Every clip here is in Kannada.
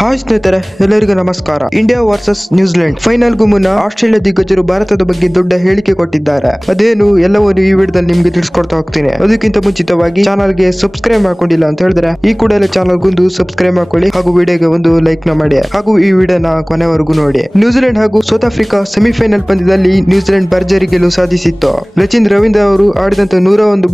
ಹಾಯ್ ಸ್ನೇಹಿತರೆ, ಎಲ್ಲರಿಗೂ ನಮಸ್ಕಾರ. ಇಂಡಿಯಾ ವರ್ಸಸ್ ನ್ಯೂಜಿಲೆಂಡ್ ಫೈನಲ್ ಮುನ್ನ ಆಸ್ಟ್ರೇಲಿಯಾ ದಿಗ್ಗಜರು ಭಾರತದ ಬಗ್ಗೆ ದೊಡ್ಡ ಹೇಳಿಕೆ ಕೊಟ್ಟಿದ್ದಾರೆ. ಅದೇನು, ಎಲ್ಲವನ್ನು ಈ ವಿಡಿಯೋದಲ್ಲಿ ನಿಮ್ಗೆ ತಿಳಿಸ್ಕೊಡ್ತಾ ಹೋಗ್ತೀನಿ. ಅದಕ್ಕಿಂತ ಮುಂಚಿತವಾಗಿ ಚಾನಲ್ಗೆ ಸಬ್ಸ್ಕ್ರೈಬ್ ಮಾಡ್ಕೊಂಡಿಲ್ಲ ಅಂತ ಹೇಳಿದ್ರೆ, ಈ ಕೂಡಲೇ ಚಾನಲ್ ಗೊಂದು ಸಬ್ಸ್ಕ್ರೈಬ್ ಮಾಡ್ಕೊಳ್ಳಿ ಹಾಗೂ ವಿಡಿಯೋಗೆ ಒಂದು ಲೈಕ್ನ ಮಾಡಿ. ಹಾಗೂ ಈ ವಿಡಿಯೋನ ಕೊನೆವರೆಗೂ ನೋಡಿ. ನ್ಯೂಜಿಲೆಂಡ್ ಹಾಗೂ ಸೌತ್ ಆಫ್ರಿಕಾ ಸೆಮಿಫೈನಲ್ ಪಂದ್ಯದಲ್ಲಿ ನ್ಯೂಜಿಲೆಂಡ್ ಭರ್ಜರಿ ಗೆಲುವು ಸಾಧಿಸಿತ್ತು. ರಚಿನ್ ರವೀಂದ್ರ ಅವರು ಆಡಿದಂತ ನೂರ ಒಂದು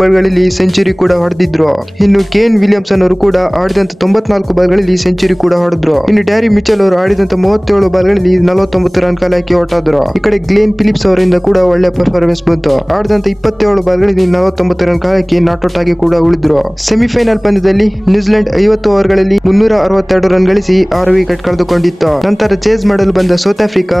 ಬಾಲ್ಗಳಲ್ಲಿ ಸೆಂಚುರಿ ಕೂಡ ಹೊಡೆದಿದ್ರು. ಇನ್ನು ಕೇನ್ ವಿಲಿಯಮ್ಸನ್ ಅವರು ಕೂಡ ಆಡಿದಂತ ತೊಂಬತ್ನಾಲ್ಕು ಬಾಲ್ಗಳಲ್ಲಿ ಸೆಂಚುರಿ ಕೂಡ ಹೊಡೆದ್ರು. ಇನ್ನು ಡ್ಯಾರಿ ಮಿಚಲ್ ಅವರು ಆಡಿದಂತ ಮೂವತ್ತೇಳು ಬಾಲ್ಗಳಲ್ಲಿ ನಲವತ್ತೊಂಬತ್ತು ರನ್ ಕಾಲ ಹಾಕಿ ಆದ್ರು. ಈ ಕಡೆ ಗ್ಲೇನ್ ಫಿಲಿಪ್ಸ್ ಅವರಿಂದ ಕೂಡ ಒಳ್ಳೆ ಪರ್ಫಾರ್ಮೆನ್ಸ್ ಬಂತು. ಆಡಿದಂತ ಇಪ್ಪತ್ತೇಳು ಬಾಲ್ಗಳಲ್ಲಿ ನಲವತ್ತೊಂಬತ್ತು ರನ್ ಕಾಲ ಹಾಕಿ ನಾಟ್ಔಟ್ ಆಗಿ ಕೂಡ ಉಳಿದ್ರು. ಸೆಮಿಫೈನಲ್ ಪಂದ್ಯದಲ್ಲಿ ನ್ಯೂಜಿಲೆಂಡ್ ಐವತ್ತು ಓವರ್ಗಳಲ್ಲಿ ಮುನ್ನೂರ ಅರವತ್ತೆರಡು ರನ್ ಗಳಿಸಿ ಆರು ವಿಕೆಟ್ ಕಳೆದುಕೊಂಡಿತ್ತು. ನಂತರ ಚೇಸ್ ಮಾಡಲು ಬಂದ ಸೌತ್ ಆಫ್ರಿಕಾ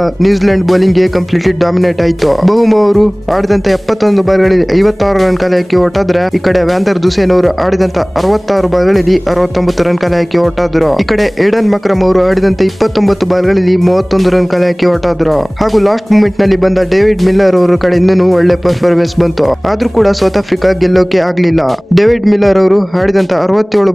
ನ್ಯೂಜಿಲೆಂಡ್ ಬೌಲಿಂಗ್ಗೆ ಕಂಪ್ಲೀಟ್ಲಿ ಡಾಮಿನೇಟ್ ಆಯಿತು. ಬಹುಮ ಅವರು ಆಡಿದಂತ ಎಪ್ಪತ್ತೊಂದು ಬಾಲ್ಗಳಲ್ಲಿ ಐವತ್ತಾರು ರನ್ ಕಾಲ ಹಾಕಿ ಓಟಾದ್ರೆ ಈ ಕಡೆ ವ್ಯಾಂದರ್ ದುಸೇನ್ ಅವರು ಆಡಿದಂತ ಅರವತ್ತಾರು ಬಾಲ್ಗಳಲ್ಲಿ ಅರವತ್ತೊಂಬತ್ತು ರನ್ ಕಾಲ ಹಾಕಿ ಹೊರಟಾದ್ರು. ಈ ಕಡೆ ಏಡನ್ ಮಕ್ರಮ್ ಅವರು ಆಡಿದಂತ ಇಪ್ಪತ್ತೊಂಬತ್ತು ಬಾಲ್ಗಳಲ್ಲಿ ಮೂವತ್ತೊಂದು ರನ್ ಕಲೆ ಹಾಕಿ ಹೊರಟಾದ್ರು. ಹಾಗೂ ಲಾಸ್ಟ್ ಮೂಮೆಂಟ್ನಲ್ಲಿ ಬಂದ ಡೇವಿಡ್ ಮಿಲ್ಲರ್ ಅವರ ಕಡೆಯಿಂದನೂ ಒಳ್ಳೆ ಪರ್ಫಾರ್ಮೆನ್ಸ್ ಬಂತು. ಆದ್ರೂ ಕೂಡ ಸೌತ್ ಆಫ್ರಿಕಾ ಗೆಲ್ಲೋಕೆ ಆಗ್ಲಿಲ್ಲ. ಡೇವಿಡ್ ಮಿಲ್ಲರ್ ಅವರು ಆಡಿದಂತ ಅರವತ್ತೇಳು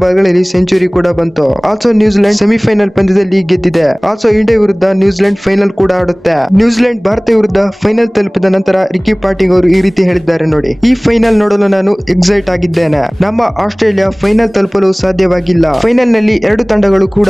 ಬಾಲ್ಗಳಲ್ಲಿ ಸೆಂಚುರಿ ಕೂಡ ಬಂತು. ಆಲ್ಸೋ ನ್ಯೂಜಿಲೆಂಡ್ ಸೆಮಿಫೈನಲ್ ಪಂದ್ಯದಲ್ಲಿ ಗೆದ್ದಿದೆ. ಆಲ್ಸೋ ಇಂಡಿಯಾ ವಿರುದ್ಧ ನ್ಯೂಜಿಲೆಂಡ್ ಫೈನಲ್ ಕೂಡ ಆಡುತ್ತೆ. ನ್ಯೂಜಿಲೆಂಡ್ ಭಾರತ ವಿರುದ್ಧ ಫೈನಲ್ ತಲುಪಿದ ನಂತರ ರಿಕಿ ಪಾಟಿಂಗ್ ಅವರು ಈ ರೀತಿ ಹೇಳಿದ್ದಾರೆ ನೋಡಿ. ಈ ಫೈನಲ್ ನೋಡಲು ನಾನು ಎಕ್ಸೈಟ್ ಆಗಿದ್ದೇನೆ. ನಮ್ಮ ಆಸ್ಟ್ರೇಲಿಯಾ ಫೈನಲ್ ತಲುಪಲು ಸಾಧ್ಯವಾಗಿಲ್ಲ. ಫೈನಲ್ನಲ್ಲಿ ಎರಡು ತಂಡಗಳು ಕೂಡ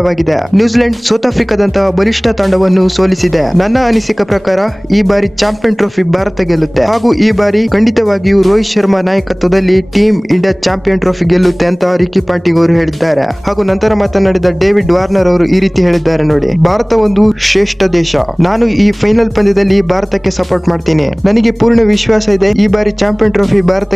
ಬಲಿಷ್ಠವಾಗಿದೆ ನ್ಯೂಜಿಲೆಂಡ್, ಸೌತ್ ಆಫ್ರಿಕಾದಂತಹ ಬಲಿಷ್ಠ ತಂಡವನ್ನು ಸೋಲಿಸಿದೆ. ನನ್ನ ಅನಿಸಿಕೆ ಪ್ರಕಾರ, ಈ ಬಾರಿ ಚಾಂಪಿಯನ್ ಟ್ರೋಫಿ ಭಾರತ ಗೆಲ್ಲುತ್ತೆ. ಹಾಗೂ ಈ ಬಾರಿ ಖಂಡಿತವಾಗಿಯೂ ರೋಹಿತ್ ಶರ್ಮಾ ನಾಯಕತ್ವದಲ್ಲಿ ಟೀಮ್ ಇಂಡಿಯಾ ಚಾಂಪಿಯನ್ ಟ್ರೋಫಿ ಗೆಲ್ಲುತ್ತೆ ಅಂತ ರಿಕಿ ಪಾಂಟಿಂಗ್ ಅವರು ಹೇಳಿದ್ದಾರೆ. ಹಾಗೂ ನಂತರ ಮಾತನಾಡಿದ ಡೇವಿಡ್ ವಾರ್ನರ್ ಅವರು ಈ ರೀತಿ ಹೇಳಿದ್ದಾರೆ ನೋಡಿ, ಭಾರತ ಒಂದು ಶ್ರೇಷ್ಠ ದೇಶ. ನಾನು ಈ ಫೈನಲ್ ಪಂದ್ಯದಲ್ಲಿ ಭಾರತಕ್ಕೆ ಸಪೋರ್ಟ್ ಮಾಡ್ತೀನಿ. ನನಗೆ ಪೂರ್ಣ ವಿಶ್ವಾಸ ಇದೆ, ಈ ಬಾರಿ ಚಾಂಪಿಯನ್ ಟ್ರೋಫಿ ಭಾರತ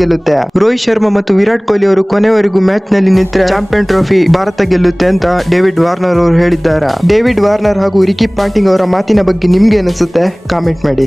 ಗೆಲ್ಲುತ್ತೆ. ರೋಹಿತ್ ಶರ್ಮಾ ಮತ್ತು ವಿರಾಟ್ ಕೊಹ್ಲಿ ಅವರು ಕೊನೆವರೆಗೂ ಮ್ಯಾಚ್ನಲ್ಲಿ ನಿಂತರೆ ಚಾಂಪಿಯನ್ ಟ್ರೋಫಿ ಭಾರತ ಗೆಲ್ಲುತ್ತೆ ಅಂತ ಡೇವಿಡ್ ವಾರ್ನರ್ ಅವರು ಹೇಳಿದ್ದಾರೆ? ಡೇವಿಡ್ ವಾರ್ನರ್ ಹಾಗೂ ರಿಕಿ ಪಾಂಟಿಂಗ್ ಅವರ ಮಾತಿನ ಬಗ್ಗೆ ನಿಮ್ಗೆ ಅನಿಸುತ್ತೆ ಕಾಮೆಂಟ್ ಮಾಡಿ.